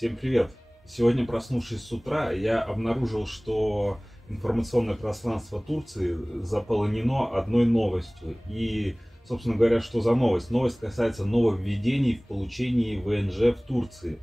Всем привет! Сегодня, проснувшись с утра, я обнаружил, что информационное пространство Турции заполонено одной новостью. И, собственно говоря, что за новость? Новость касается нововведений в получении ВНЖ в Турции.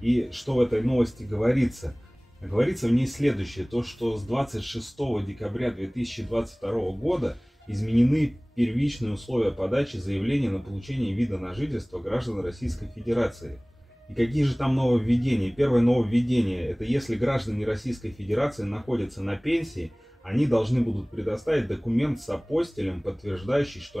И что в этой новости говорится? Говорится в ней следующее, то что с 26 декабря 2022 года изменены первичные условия подачи заявления на получение вида на жительство граждан Российской Федерации – и какие же там нововведения? Первое нововведение – это если граждане Российской Федерации находятся на пенсии, они должны будут предоставить документ с апостилем, подтверждающий, что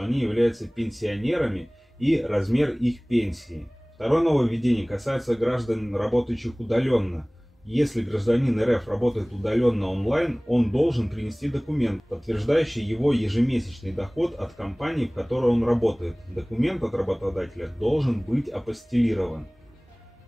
они являются пенсионерами и размер их пенсии. Второе нововведение касается граждан, работающих удаленно. Если гражданин РФ работает удаленно онлайн, он должен принести документ, подтверждающий его ежемесячный доход от компании, в которой он работает. Документ от работодателя должен быть апостилирован.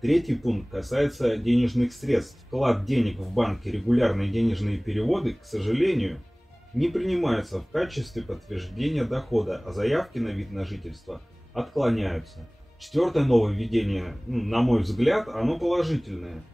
Третий пункт касается денежных средств. Вклад денег в банке, регулярные денежные переводы, к сожалению, не принимаются в качестве подтверждения дохода, а заявки на вид на жительство отклоняются. Четвертое нововведение, на мой взгляд, оно положительное.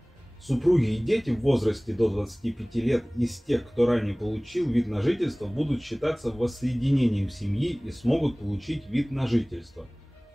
Супруги и дети в возрасте до 25 лет из тех, кто ранее получил вид на жительство, будут считаться воссоединением семьи и смогут получить вид на жительство.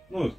Ну,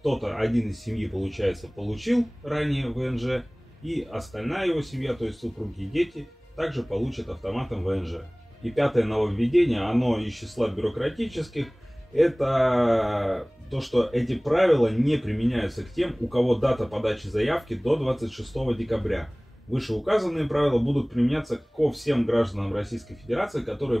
кто-то, один из семьи, получается, получил ранее ВНЖ, и остальная его семья, то есть супруги и дети, также получат автоматом ВНЖ. И пятое нововведение, оно из числа бюрократических, это то, что эти правила не применяются к тем, у кого дата подачи заявки до 26 декабря. Вышеуказанные правила будут применяться ко всем гражданам Российской Федерации, которые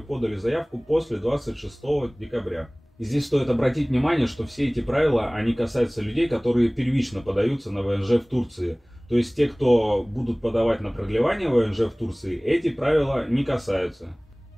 подали заявку после 26 декабря. И здесь стоит обратить внимание, что все эти правила, они касаются людей, которые первично подаются на ВНЖ в Турции. То есть те, кто будут подавать на продлевание ВНЖ в Турции, эти правила не касаются.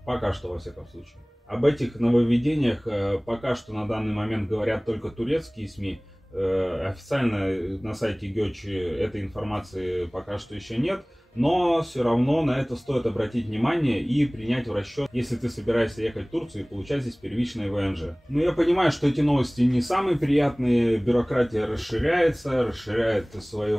Пока что, во всяком случае. Об этих нововведениях э, пока что на данный момент говорят только турецкие СМИ. Э, официально на сайте Гёч этой информации пока что еще нет. Но все равно на это стоит обратить внимание и принять в расчет, если ты собираешься ехать в Турцию и получать здесь первичное ВНЖ. Но я понимаю, что эти новости не самые приятные, бюрократия расширяется, расширяет свое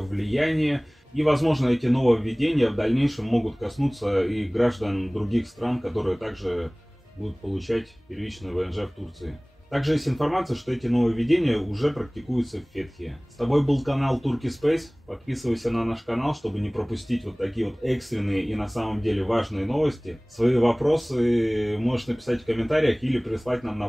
влияние. И, возможно, эти нововведения в дальнейшем могут коснуться и граждан других стран, которые также будут получать первичное ВНЖ в Турции. Также есть информация, что эти нововведения уже практикуются в Фетхе. С тобой был канал Turkey Space. Подписывайся на наш канал, чтобы не пропустить вот такие вот экстренные и на самом деле важные новости. Свои вопросы можешь написать в комментариях или прислать нам на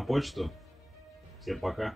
почту. Всем пока.